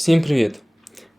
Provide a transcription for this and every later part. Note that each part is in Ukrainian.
Всім привіт!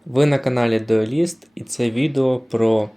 Ви на каналі Duelist і це відео про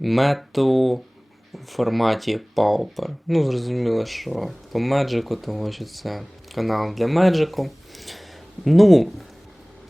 мету в форматі Pauper. Ну, зрозуміло, що по Меджику, тому що це канал для Меджику. Ну,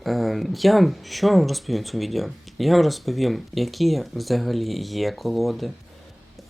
е, я що вам розповім в цьому відео? Я вам розповім, які взагалі є колоди,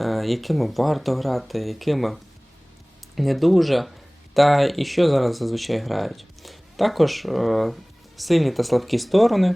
е, якими варто грати, якими не дуже, та і що зараз зазвичай грають. Також е, сильні та слабкі сторони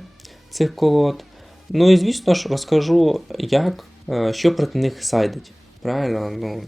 цих колод. Ну і звісно ж розкажу, як, е, що проти них сайдить. Правильно, ну,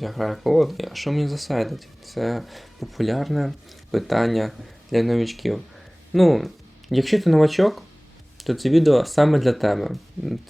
я граю колоди, а що мені засайдить? Це популярне питання для новичків. Ну, якщо ти новачок, то це відео саме для тебе.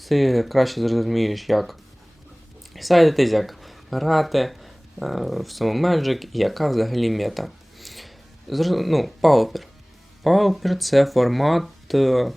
Ти краще зрозумієш, як сайдитись, як грати е, в самому Magic і яка взагалі мета. Ну, Pauper. Pauper це формат, е,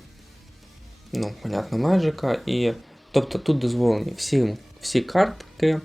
ну, понятно, Magic, і тобто тут дозволені всі, всі картки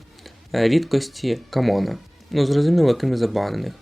е, рідкості камона. Ну, зрозуміло, крім забанених.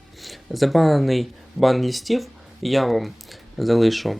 Забанений бан лістів я вам залишу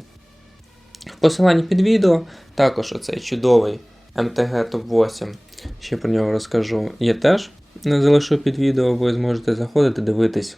в посиланні під відео. Також оцей чудовий MTG Top 8, ще про нього розкажу. Я теж залишу під відео, ви зможете заходити, дивитись,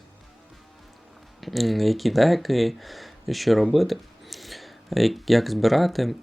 які деки, що робити, як- збирати,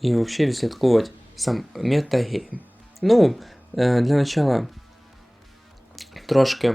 і взагалі відслідковувати сам метагейм. Ну, е, для начала трошки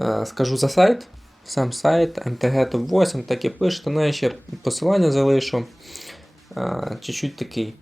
е, скажу за сайт. Сам сайт MTG Top 8, так і пишете, ну я ще посилання залишу. Е, Чуть-чуть такий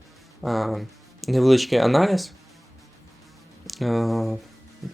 невеличкий аналіз.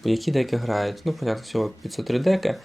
Які деки грають. Ну, понятно, всього 503 деки.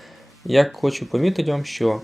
Я хочу помітити вам, що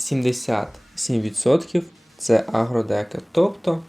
77% це агродеки. Тобто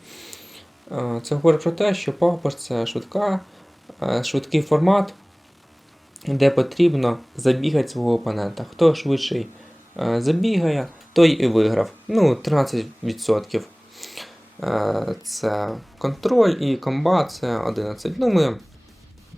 е, це говорить про те, що Pauper це швидка, е, швидкий формат, де потрібно забігати свого опонента. Хто швидший е, забігає, той і виграв. Ну, 13% е, це контроль і комбат це 11%. Ну, ми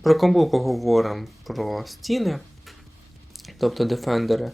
про комбу поговоримо про стіни, тобто дефендери.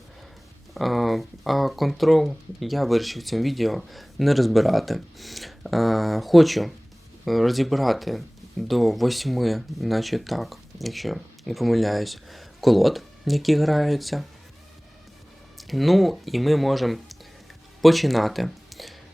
А, контрол я вирішив в цьому відео не розбирати. Хочу розібрати до 8, наче так, якщо не помиляюсь, колод, які граються. Ну, і ми можемо починати.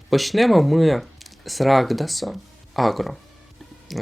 Почнемо ми з Рагдаса Агро.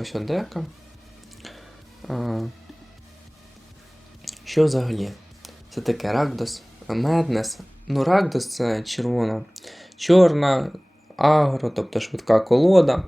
Ось дека. А, що взагалі? Це таке Рагдас, Меднес. Ну, Рагдас це червона, чорна, агро, тобто швидка колода.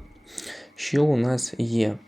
Що у нас є?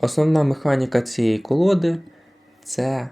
Основна механіка цієї колоди це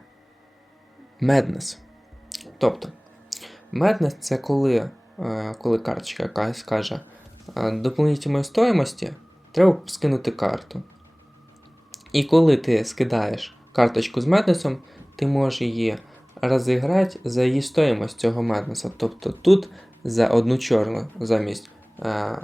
Меднес. Тобто, Меднес це коли, е, коли карточка якась каже е, доповнительної стоїмості, треба скинути карту. І коли ти скидаєш карточку з меднесом, ти можеш її розіграти за її стоїмость цього меднеса. Тобто тут за одну чорну замість е,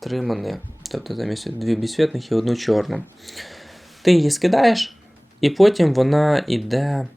три мани. Тобто замість дві безсвітних і одну чорну. Ти її скидаєш, і потім вона йде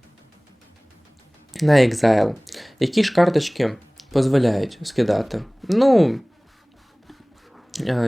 на екзайл. Які ж карточки дозволяють скидати? Ну,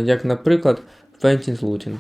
як, наприклад, Fainting Looting.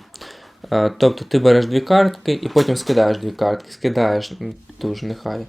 Тобто ти береш дві картки і потім скидаєш дві картки. Скидаєш ту ж нехай.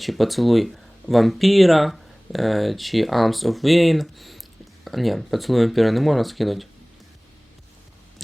Чи поцілуй вампіра, е, чи Arms of Wayne. Ні, поцілуй вампіра не можна скинути.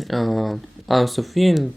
Arms of Wayne,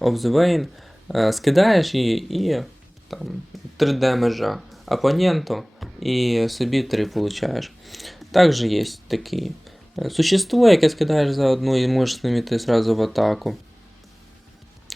of the Wayne. Е, Скидаєш її і там 3 демеджа опоненту і собі 3 получаєш. Також є такий е, существо, яке скидаєш за одну і можеш з ним іти сразу в атаку.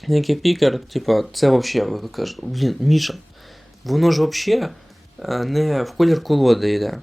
Некий пікер, типа, це кажете, блін, Міша, воно ж вообще е, не в колір колоди йде.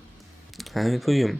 А я відповім.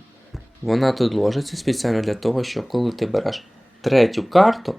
Вона тут ложиться спеціально для того, що коли ти береш третю карту,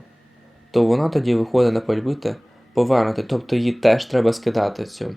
то вона тоді виходить на польбити повернути. Тобто її теж треба скидати цю,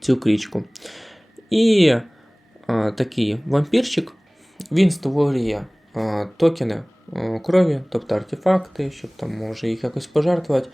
цю крічку. І а, такий вампірчик, він створює а, токени а, крові, тобто артефакти, щоб там може їх якось пожертвувати.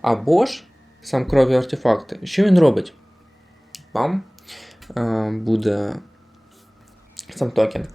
Або ж сам крові артефакти. Що він робить? Вам а, буде сам токен.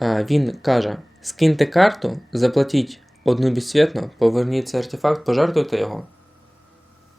Він каже: скиньте карту, заплатіть одну безцвітну, поверніть цей артефакт, пожертвуйте його.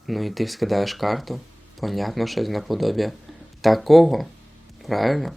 Ну і ти скидаєш карту. Понятно, щось наподобие такого. Правильно?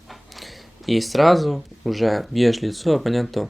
І сразу уже б'єш лицо опоненту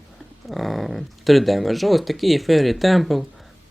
а, 3 демеджа. Ось такий Fairy Temple,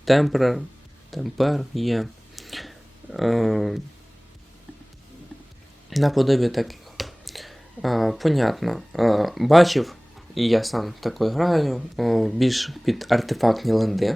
Temper, Temper є. Е, наподобі таких. Понятно. Бачив, і я сам такою граю, більш під артефактні ленди.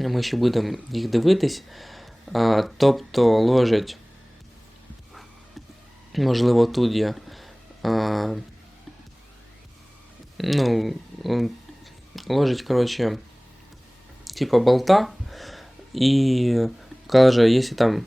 Ми ще будемо їх дивитись. Тобто ложать, можливо, тут. А, ну, ложить, коротше, типа болта. І каже, якщо там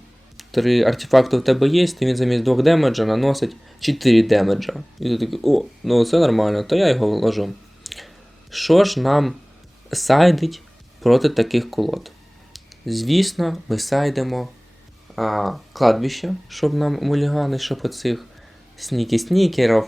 три артефакти у тебе є, то він замість двох демеджа наносить 4 демеджа. І ти такий, о, ну це нормально, то я його вложу. Що ж нам сайдить проти таких колод? Звісно, ми сайдимо а, кладбище, щоб нам мулігани, щоб оцих сніки-снікерів,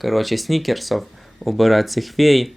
коротше, снікерсів, убирати цих фей.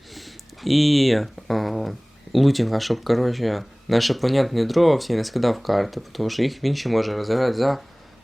І а, лутінга, щоб, коротше, наш опонент не дровався і не скидав карти, тому що їх він ще може розіграти за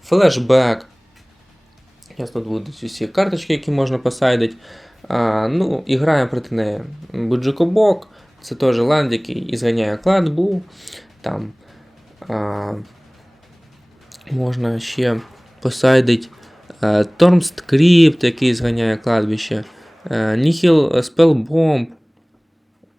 флешбек. Зараз тут будуть усі карточки, які можна посайдити. А, ну, і граємо проти неї. Буджикобок, це теж ланд, який і зганяє кладбу. Там а, можна ще посайдити Тормскрипт, який зганяє кладбище, е, Nihil Spellbomb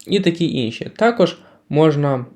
і такі інші. Також можна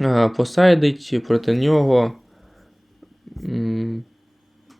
е, посайдити проти нього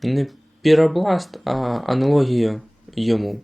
не піробласт, а аналогію йому.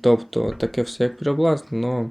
Тобто таке все як піробласт, але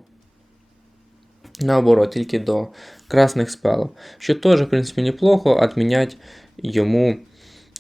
наоборот, тільки до красних спелів. Що теж, в принципі, неплохо відміняти йому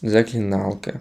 закліналки.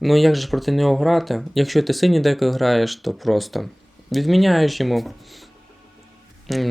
Ну, як же проти нього грати? Якщо ти синій деко граєш, то просто відміняєш йому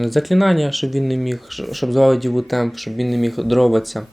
заклинання, щоб він не міг, щоб звалити його темп, щоб він не міг дроватися.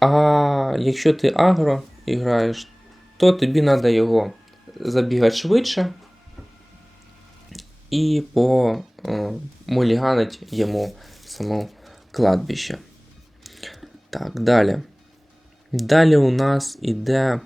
А якщо ти агро граєш, то тобі треба його забігати швидше і по е, йому само кладбище. Так, далі. Далі у нас іде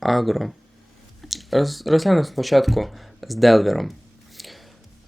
Agro. Роз, розглянемо спочатку з Делвером.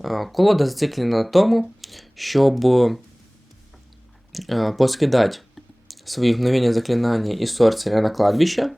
Е, Колода зациклена на тому, щоб е, поскидати свої мгновення заклинання і сорцера на кладбище,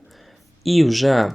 і вже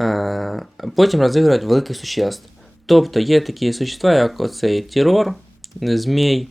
е, потім розігрувати великих существ. Тобто є такі существа, як оцей терор, змій.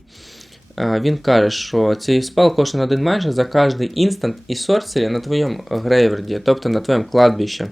Він каже, що цей спел коштує один менше за кожний інстант і сорцері на твоєму грейверді, тобто на твоєму кладбищі.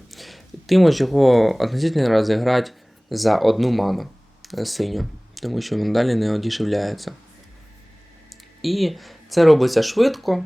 Ти можеш його относительно розіграти за одну ману синю, тому що він далі не одішевляється. І це робиться швидко,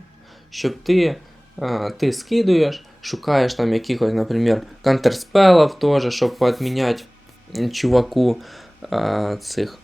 щоб ти, е, ти скидуєш, шукаєш там якихось, наприклад, контрспелів теж, щоб поотміняти чуваку е, цих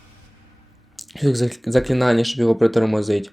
цих зак- заклинань, щоб його притормозити.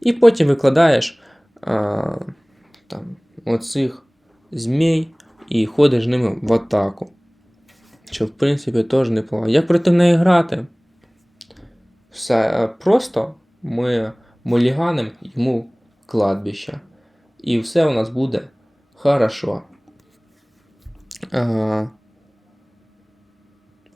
І потім викладаєш там, оцих змій і ходиш ними в атаку. Що, в принципі, теж неплохо. Як проти неї грати? Все е, просто ми моліганим йому кладбище. І все у нас буде хорошо. А,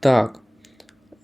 так.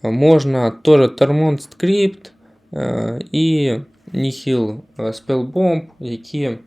Можна теж Тормонт скрипт е, і Nihil Spellbomb, які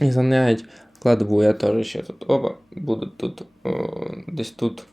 заняють кладову. Я теж ще тут оба будуть тут о, десь тут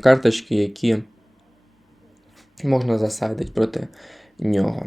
карточки, які можна засадити проти нього.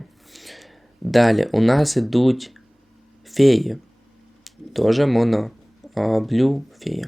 Далі у нас ідуть феї. Теж моно Blue феї.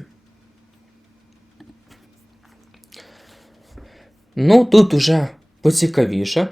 Ну, тут уже поцікавіше.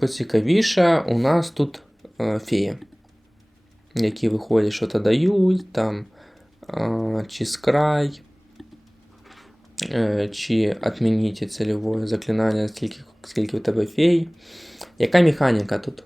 Поцікавіше у нас тут е, феї, які виходять, що то дають, там, чи скрай, е, чи відмініть цільове заклинання, скільки, скільки у тебе фей. Яка механіка тут?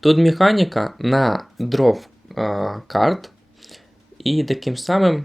Тут механіка на дров карт, і таким самим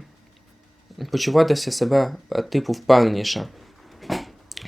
почуватися себе е, типу впевненіше.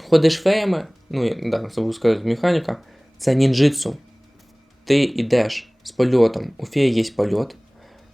Ходиш феями, ну да, забув сказати механіка, це нінджитсу. Ти йдеш з польотом. У феї є польот.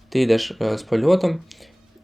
Ти йдеш е, з польотом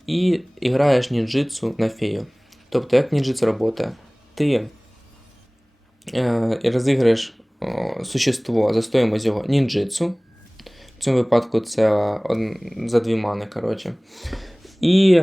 і граєш нінджитсу на фею. Тобто, як нінджитсу працює? Ти е, розіграєш о, существо за стоїмость його нінджитсу. В цьому випадку це од- за дві мани, коротше. І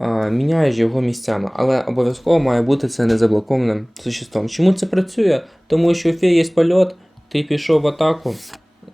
е, міняєш його місцями. Але обов'язково має бути це незаблокованим существом. Чому це працює? Тому що у феї є польот, ти пішов в атаку,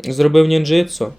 зробив нінджитсу,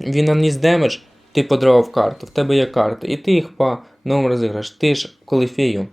він наніс демедж, ти подарував карту, в тебе є карти, і ти їх по новому розіграєш. Ти ж, коли фею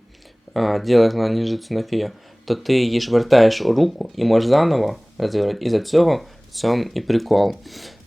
ділиш на нінджитсу на фею, то ти її ж вертаєш у руку і можеш заново розіграти. І за цього в цьому і прикол.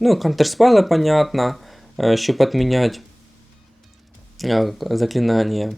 Ну, контрспали, понятно, е, щоб підміняти е, заклинання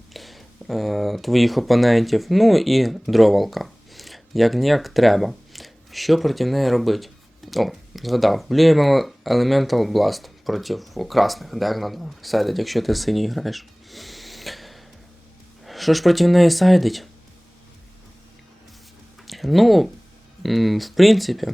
е, твоїх опонентів. Ну і дровалка. Як ніяк треба. Що проти неї робити? О, згадав. Blue Elemental Blast проти красних, де як надо сайдить, якщо ти синій граєш. Що ж проти неї сайдить? Ну, в принципі,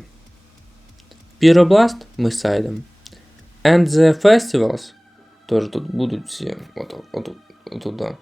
Pyroblast ми сайдимо. And the Festivals, теж тут будуть всі, от, от, от, от, да,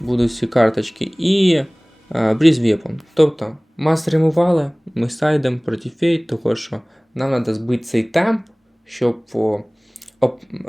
будуть всі карточки. І е, Breeze Weapon. Тобто, мас ремували, ми сайдемо проти фейт, того що нам треба збити цей темп, щоб,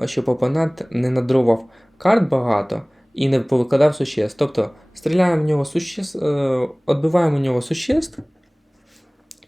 щоб опонент не надровав карт багато і не повикладав существ. Тобто, стріляємо в нього существ, е, відбиваємо у нього существ,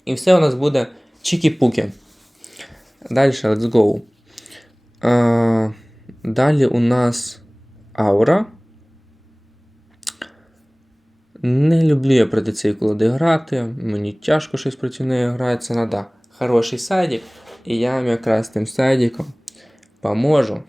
і все у нас буде чікі-пуки. Далі, let's go. Е, далі у нас аура. Не люблю я проти цієї колоди грати. Мені тяжко щось проти неї грати. Це треба хороший сайдик. І я вам якраз тим сайдиком поможу.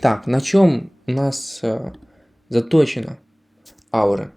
Так, на чому у нас е, заточена аура?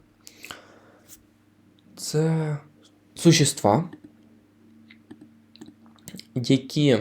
Це существа, які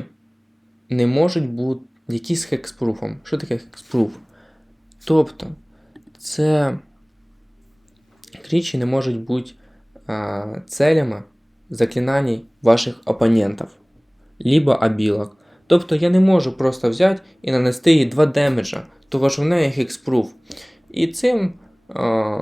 не можуть бути які з хекспруфом. Що таке хекспруф? Тобто, це крічі не можуть бути а, целями заклинань ваших опонентів, либо обілок. Тобто я не можу просто взяти і нанести їй 2 демеджа, того що в неї хекспруф. І цим а,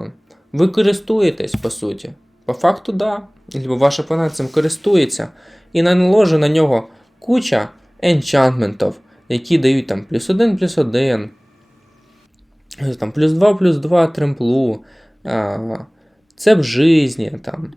ви користуєтесь, по суті. По факту, да. Либо ваш опонент цим користується і наложи на нього куча енчантментів, які дають там плюс 1, плюс 1, там, плюс 2, плюс 2 тремплу, а, це в житті, там,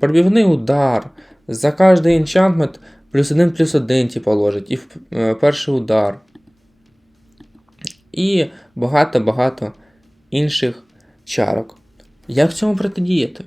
пробивний удар. За кожний енчантмент плюс 1, плюс 1 типу, ложить, і е, перший удар. І багато-багато інших чарок. Як цьому протидіяти?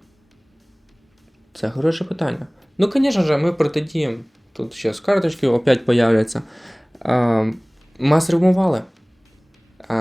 Це хороше питання. Ну, звісно ж, ми протидіємо. Тут ще з карточки опять появляться. Мас. А,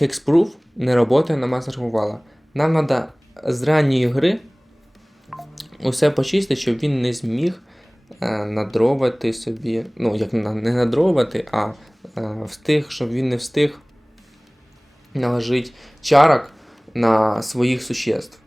Hexproof не працює на мас ремувала. Нам треба з ранньої гри усе почистити, щоб він не зміг е, надровати собі. Ну, як не надровати, а е, встиг, щоб він не встиг наложити чарок на своїх существ.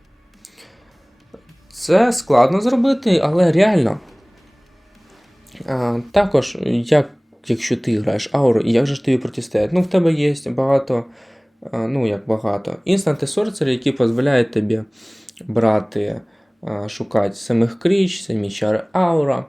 Це складно зробити, але реально. А, також, як, якщо ти граєш ауру, і як же ж тобі протистоять? Ну, в тебе є багато, ну як багато, інстанти сорцери, які дозволяють тобі брати, шукати самих кріч, самі чари аура.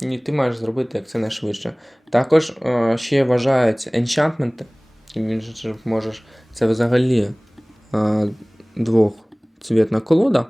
І ти маєш зробити як це найшвидше. Також ще вважаються енчантменти. Він же можеш. Це взагалі двохцвітна колода.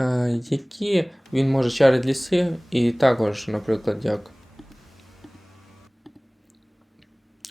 Е, які він може чарити ліси, і також, наприклад, як.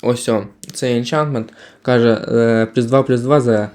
Ось о, цей енчантмент каже е, плюс 2 плюс 2 за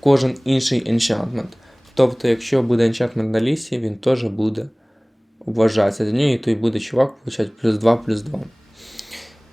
кожен інший енчантмент. Тобто, якщо буде енчантмент на лісі, він теж буде вважатися за нього, і той буде чувак получати плюс 2 плюс 2.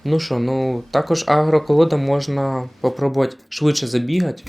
Ну що, ну також агроколода можна попробувати швидше забігати,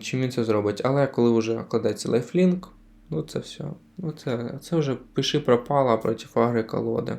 чим він це зробить. Але коли вже кладеться лайфлінк, ну це все. Ну це, це вже пиши пропала проти агри колоди.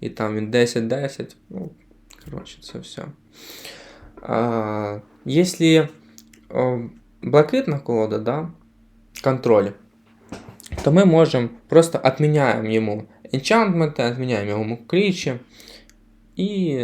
І там він 10-10. Ну, коротше, це все. А, Если о, блакитна колода, да, контроль, то ми можемо просто відміняємо йому enchantment, відміняємо йому крічі і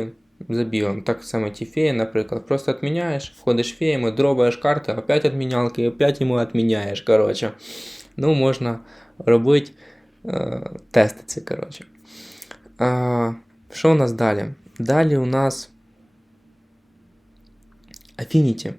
забігаємо. Так само ті феї, наприклад. Просто відміняєш, входиш феями, дробаєш карти, опять відмінялки, і опять йому відміняєш. Коротше. Ну, можна робити е, тести ці, коротше. А, що у нас далі? Далі у нас Affinity.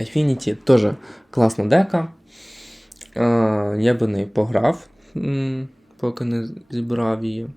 Affinity теж класна дека. Я би нею пограв, поки не зібрав її.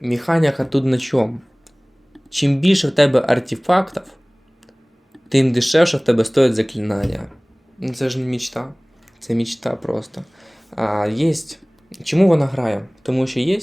Механіка тут на чому? Чим більше в тебе артефактів, тим дешевше в тебе стоїть заклинання. Ну, Це ж не мечта. Це мечта просто. А, Єсть. Чому вона грає? Тому що є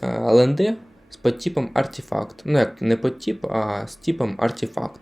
а, ленди з подтипом артефакт. Ну, як не подтип, а з типом артефакт.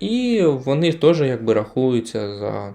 І вони теж якби рахуються за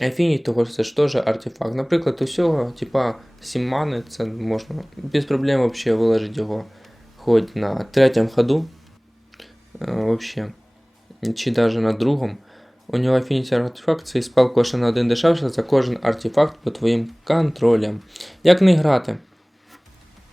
Affinity, того що це ж теж артефакт. Наприклад, усього, типа 7 мани, це можна без проблем взагалі виложити його хоч на третьому ходу. Е, Вообще. Чи навіть на другому. У нього Affinity артефакт, цей спал коштує на один дешевше за кожен артефакт по твоїм контролям. Як не грати?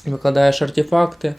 Викладаєш артефакти.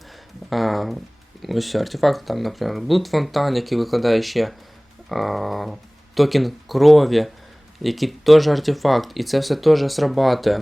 Ось артефакти, там, наприклад, Blood Fontaine, який викладає ще а, токен крові, який теж артефакт, і це все теж срабатує.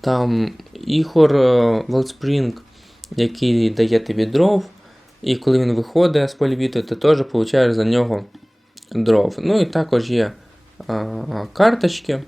Там Іхор Wellspring, який дає тобі дров, і коли він виходить з полівіту, ти теж получаєш за нього дров. Ну і також є а, карточки,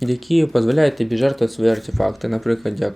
які дозволяють тобі жертвувати свої артефакти. Наприклад, як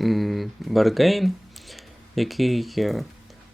м, Bargain, який, е,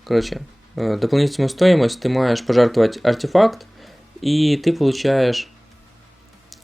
коротше, е, дополнительную стоимость ти маєш пожертвувати артефакт, і ти получаєш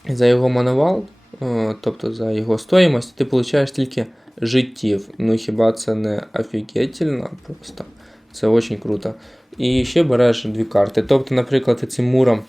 за його манувал, е, тобто за його стоїмость, ти получаєш тільки життів. Ну хіба це не офігетельно просто. Це дуже круто. І ще береш дві карти. Тобто, наприклад, ти цим муром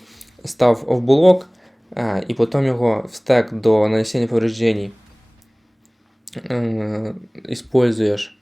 став овблок, і потім його в стек до нанесення повреждень используешь э,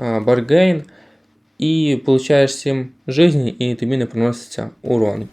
баргейн і получаєш 7 жизней, і тобі не приноситься урон.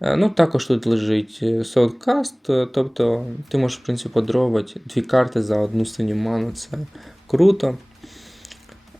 Е, Ну, також тут лежить Soulcast, е, тобто ти можеш в принципі подробувати дві карти за одну синю ману, це круто.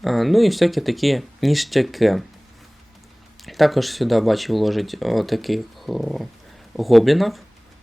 Е, Ну і всякі такі ніштяки. Також сюди бачив ложить таких гоблінів.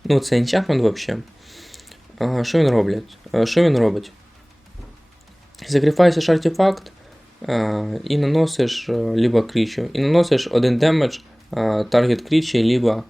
Ну, це enchantment взагалі. Що він робить? А, Що він робить? Закріпаєш артефакт і наносиш либо крічу. І наносиш один демедж таргет крічі, либо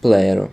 плеєру.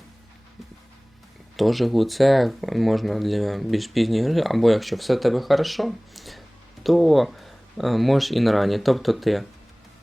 Тож це можна для більш пізньої гри, або якщо все в тебе хорошо, то можеш і на рані. Тобто ти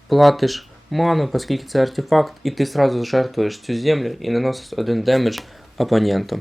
платиш ману, оскільки це артефакт, і ти сразу жертвуєш цю землю і наносиш один демедж опоненту.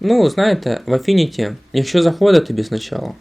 Ну, знаєте, в Affinity, якщо заходить тобі спочатку,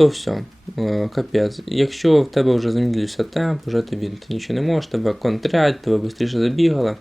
то все, е, капець. Якщо в тебе вже замідлився темп, вже тобі ти нічого не можеш, тебе контрять, тебе швидше забігали,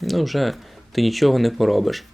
ну вже ти нічого не поробиш.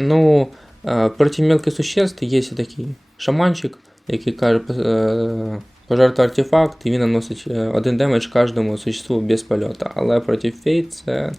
Ну, е, проти мелких существ є такий шаманчик, який каже, е, пожертва артефакт, і він наносить один демедж кожному существу без польоту. Але проти фей це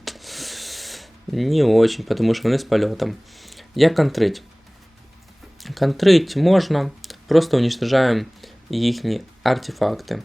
не очень, тому що вони з польотом. Як контрить? Контрить можна, просто уничтожаємо їхні артефакти.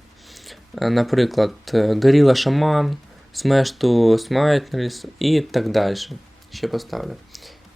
Наприклад, Gorilla Shaman, Smash to Smite і так далі. Ще поставлю.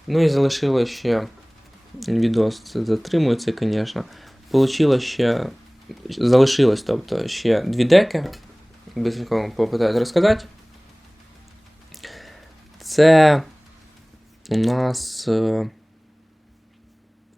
Ну і залишилось ще відос затримується, звісно. Получилось ще. Залишилось, тобто, ще дві деки. Быстренько вам попитаюсь розказати. Це у нас е,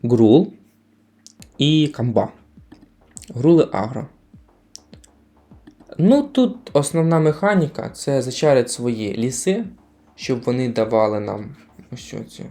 Грул і камба. Грули агро. Ну, тут основна механіка це зачарити свої ліси, щоб вони давали нам ось ці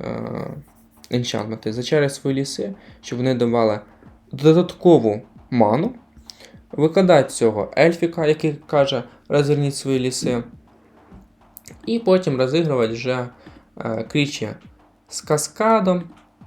е, енчантменти. Зачарити свої ліси, щоб вони давали додаткову ману. Викладати цього ельфіка, який каже, розверніть свої ліси. І потім розігрувати вже е, крічі з каскадом.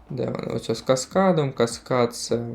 Де воно? Ось з каскадом. Каскад це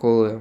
коли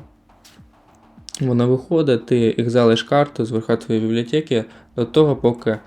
вона виходить, ти їх залиш карту з верха твоєї бібліотеки до того, поки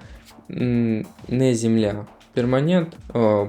не земля перманент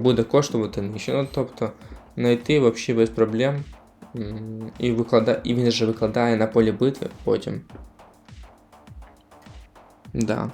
буде коштувати нижче. Ну, тобто знайти взагалі без проблем. І, викладає, і він же викладає на полі битви потім. Да.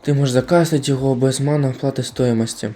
Ти можеш закастити його без мана оплати стоїмості.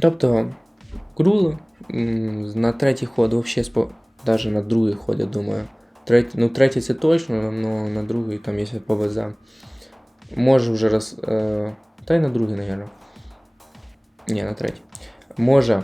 Тобто, крули м, на третій ход спо... даже на другий ход, я думаю. Третій, ну, третій це точно, але на другий там, якщо повезе. Може вже роз. Е... Та й на другий, наверное. Ні, на третій. Може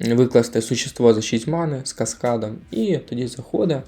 викласти существо за 6 мани з каскадом, і тоді заходить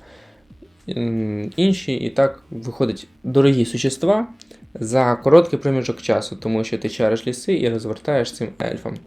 інші, і так виходить дорогі существа за короткий проміжок часу, тому що ти чариш ліси і розвертаєш цим ельфом.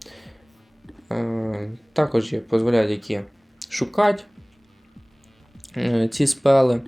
Е, також є дозволяють які шукати е, ці спели.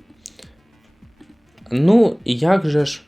Ну, і як же ж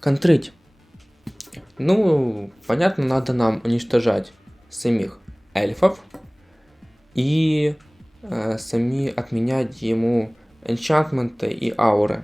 контрить? Ну, понятно, надо нам уничтожать самих эльфов и э, сами отменять ему энчантменты и ауры.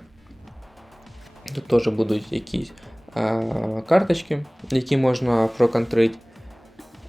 Тут теж будуть якісь е, карточки, які можна проконтрить.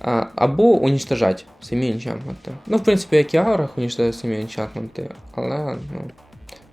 А, або уничтожать самі енчантменти. Ну, в принципі, як і аурах уничтожать самі енчантменти, але ну,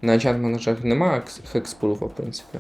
на енчантментах немає хекспруфа, в принципі,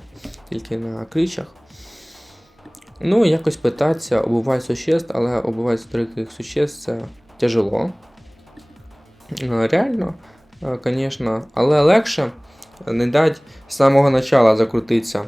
тільки на кричах. Ну, якось питатися, убивати существ, але убивати старих существ це тяжело. Е, Реально, е, звісно, але легше не дать з самого начала закрутитися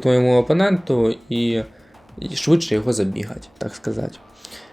твоєму опоненту і, швидше його забігати, так сказати.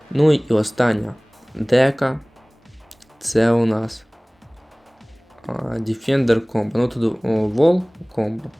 Ну і остання дека. Це у нас Defender комбо. Ну тут Wall комбо.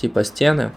Типа стіни.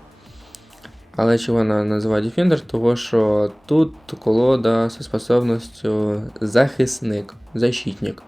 Але чого вона називає Defender? Того що тут колода зі способністю захисник, защитник.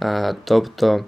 А, тобто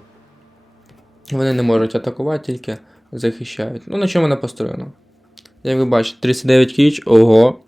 вони не можуть атакувати, тільки захищають. Ну, на чому вона построєна? Як ви бачите, 39 кіч, ого.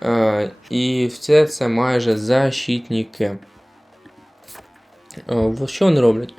А, і все це майже защитники. О, що вони роблять?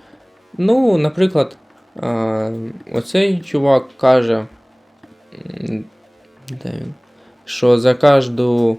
Ну, наприклад, а, оцей чувак каже. Де він? Що за кожну,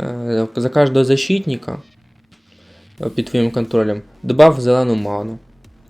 е, за кожного защитника е, під твоїм контролем добав зелену ману.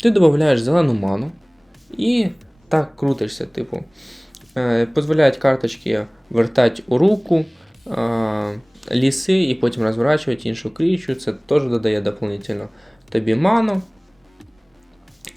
Ти додаєш зелену ману і так крутишся, типу. Е, Позволяють карточки вертати у руку, е, ліси і потім розворачувати іншу крічу. Це теж додає дополнительно тобі ману.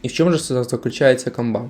І в чому ж заключається комба?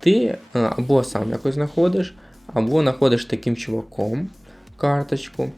Ти е, або сам якось знаходиш, або знаходиш таким чуваком карточку.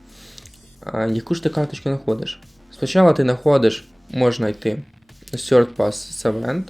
Яку ж ти карточку знаходиш? Спочатку ти знаходиш, можна йти Third Pass Event,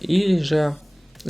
і вже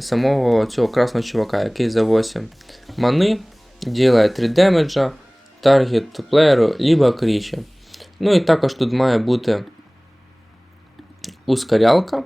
самого цього красного чувака, який за 8 мани ділає 3 демеджа таргет плеєру, либо крічі. Ну і також тут має бути ускорялка.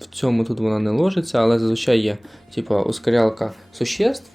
В цьому тут вона не ложиться, але зазвичай є типу, ускорялка существ.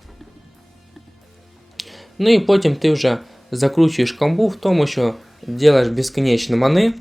Ну і потім ти вже закручуєш комбу в тому, що робиш безконечно мани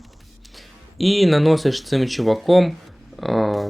і наносиш цим чуваком а,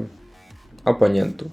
опоненту.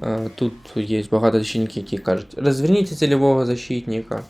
А, тут є багато защитників, які кажуть, розверніть цільового защитника.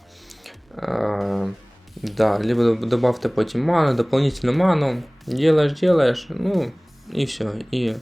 А, да, либо добавте потім ману, дополнительну ману, делаешь, делаешь, ну и все. И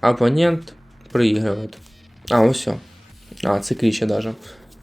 оппонент проигрывает. А, ось все. А, це кріче даже.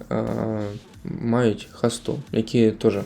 А, мають хасту, які теж а,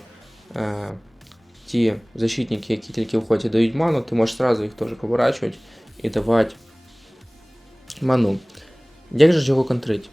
Ті защитники, які тільки входять і дають ману, ти можеш сразу їх теж поворачувати і давати ману. Як же його контрить?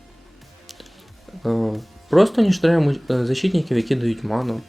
Е, Просто уничтожаємо е, защитників, які дають ману,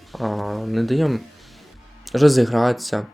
не даємо розігратися.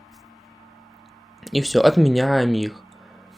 І все, отміняємо їх,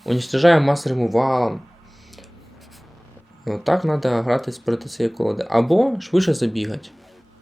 уничтожаємо масовим валом. Так треба грати проти цієї колоди. Або швидше забігати.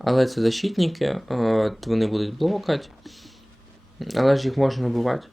Але це защитники, е, вони будуть блокати. Але ж їх можна набивати.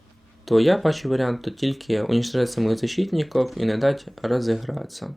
То я бачу варіант, то тільки уничтожати самих защитників і не дати розігратися.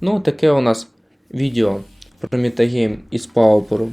Ну, таке у нас відео про метагейм із Пауперу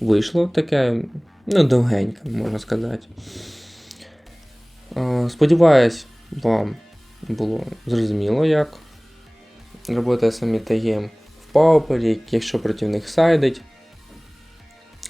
вийшло таке, ну, довгеньке, можна сказати. Е, Сподіваюсь, вам було зрозуміло, як робити самі тагейм в Паупері, якщо противник сайдить.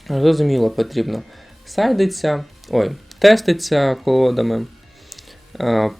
Зрозуміло, потрібно сайдиться, ой, теститься колодами.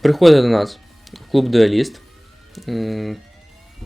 Приходить до нас в клуб Дуеліст.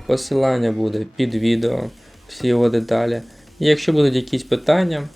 Посилання буде під відео, всі його деталі. І якщо будуть якісь питання,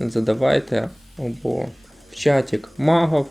задавайте або в чатик магов,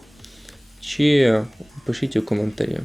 чи пишіть у коментарі.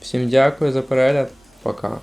Всім дякую за перегляд. Пока.